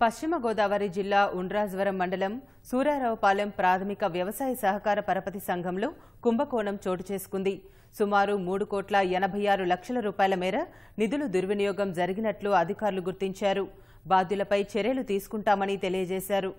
పశ్చిమ గోదావరి జిల్లా ఉండ్రాజవరం మండలం సూరారావుపాలెం ప్రాథమిక వ్యవసాయ సహకార పరపతి సంఘంలో కుంభకోణం చోటు చేసుకుంది. సుమారు మూడు కోట్ల ఎనభై ఆరు లక్షల రూపాయల మేర నిధులు దుర్వినియోగం జరిగినట్లు అధికారులు గుర్తించారు. బాధ్యులపై చర్యలు తీసుకుంటామని తెలియజేశారు.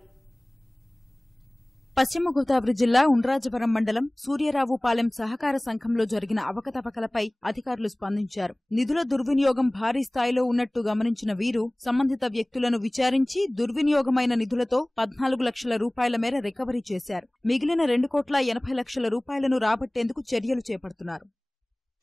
పశ్చిమ గోదావరి జిల్లా ఉండ్రాజవరం మండలం సూర్యరావుపాలెం సహకార సంఘంలో జరిగిన అవకతవకలపై అధికారులు స్పందించారు. నిధుల దుర్వినియోగం భారీ స్థాయిలో ఉన్నట్టు గమనించిన వీరు సంబంధిత వ్యక్తులను విచారించి దుర్వినియోగమైన నిధులతో పద్నాలుగు లక్షల రూపాయల మేర రికవరీ చేశారు. మిగిలిన రెండు కోట్ల ఎనభై లక్షల రూపాయలను రాబట్టేందుకు చర్యలు చేపడుతున్నారు.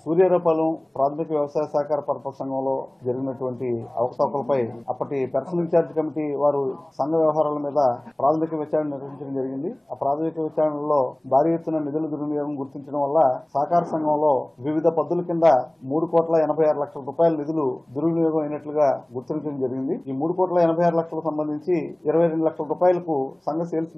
సూర్యారావుపాలెం ప్రాథమిక వ్యవసాయ సహకార పరపతి సంఘంలో జరిగినటువంటి అవకతవకలపై అప్పటి పెన్షన్ ఇన్ఛార్జ్ కమిటీ వారు సంఘ వ్యవహారాల మీద ప్రాథమిక విచారణ నిర్వహించడం జరిగింది. ఆ ప్రాథమిక విచారణలో భారీ ఎత్తున నిధుల దుర్వినియోగం గుర్తించడం వల్ల సహకార సంఘంలో వివిధ పద్ధతుల కింద మూడు కోట్ల ఎనభై ఆరు లక్షల రూపాయల నిధులు దుర్వినియోగం అయినట్లుగా గుర్తించడం జరిగింది. ఈ మూడు కోట్ల ఎనభై ఆరు లక్షలకు సంబంధించి ఇరవై రెండు లక్షల రూపాయలకు సంఘ సేల్స్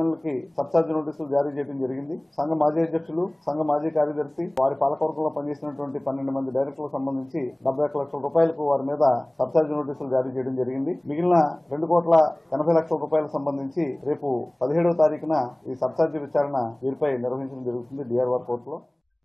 మెన్లకి సబ్చార్జ్ నోటీసులు జారీ చేయడం జరిగింది. సంఘ మాజీ అధ్యక్షులు సంఘ మాజీ కార్యదర్శి వారి పాలకవర్గంలో పనిచేసినటువంటి పన్నెండు మంది డైరెక్టర్లకు సంబంధించి డెబ్బై లక్షల రూపాయలకు వారి మీద సబ్చార్జ్ నోటీసులు జారీ చేయడం జరిగింది. మిగిలిన రెండు కోట్ల ఎనభై లక్షల రూపాయలకు సంబంధించి రేపు పదిహేడవ తారీఖున ఈ సబ్చార్జ్ విచారణ వీరిపై నిర్వహించడం జరుగుతుంది డిఆర్ఆర్ కోర్టులో.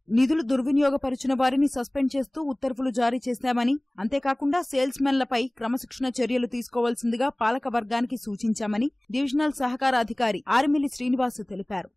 నిధులు దుర్వినియోగపరిచిన వారిని సస్పెండ్ చేస్తూ ఉత్తర్వులు జారీ చేశామని అంతేకాకుండా సేల్స్ మెన్లపై క్రమశిక్షణ చర్యలు తీసుకోవాల్సిందిగా పాలక వర్గానికి సూచించామని డివిజనల్ సహకార అధికారి ఆర్మిలి శ్రీనివాస్ తెలిపారు.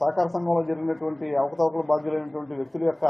సహకార సంఘంలో జరిగినటువంటి అవకతవకల బాధ్యులైనటువంటి వ్యక్తుల యొక్క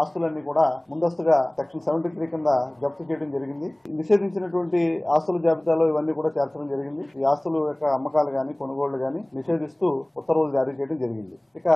ఆస్తులన్నీ కూడా ముందస్తుగా సెక్షన్ సెవెంటీ త్రీ కింద జప్తు చేయడం జరిగింది. నిషేధించినటువంటి ఆస్తుల జాబితాలో ఇవన్నీ కూడా చేర్చడం జరిగింది. ఈ ఆస్తుల యొక్క అమ్మకాలు గాని కొనుగోళ్ళు గాని నిషేధిస్తూ ఉత్తర్వులు జారీ చేయడం జరిగింది. ఇక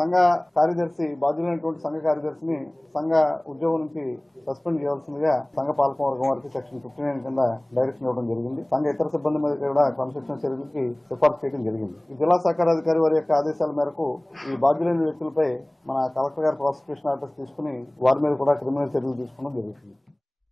సంఘ కార్యదర్శి బాధ్యులైనటువంటి సంఘ కార్యదర్శిని సంఘ ఉద్యోగం నుంచి సస్పెండ్ చేయాల్సిందిగా సంఘ పాలకవర్గం వారికి సెక్షన్ ఫిఫ్టీ నైన్ కింద డైరెక్షన్ ఇవ్వడం జరిగింది. సంఘ ఇతర సిబ్బంది మీద కూడా క్రమశిక్షణ చర్యలకి సిఫార్సు చేయడం జరిగింది. ఈ జిల్లా సహకారాధికారి వారి యొక్క ఆదేశాల మేరకు మేరకు ఈ బాధ్యులైన వ్యక్తులపై మన కలెక్టర్ గారు ప్రాసిక్యూషన్ ఆర్డర్స్ తీసుకుని వారి మీద కూడా క్రిమినల్ చర్యలు తీసుకోవడం జరుగుతుంది.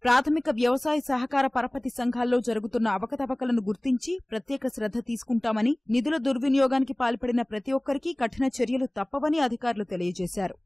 ప్రాథమిక వ్యవసాయ సహకార పరపతి సంఘాల్లో జరుగుతున్న అవకతవకలను గుర్తించి ప్రత్యేక శ్రద్ధ తీసుకుంటామని నిధుల దుర్వినియోగానికి పాల్పడిన ప్రతి ఒక్కరికి కఠిన చర్యలు తప్పవని అధికారులు తెలియజేశారు.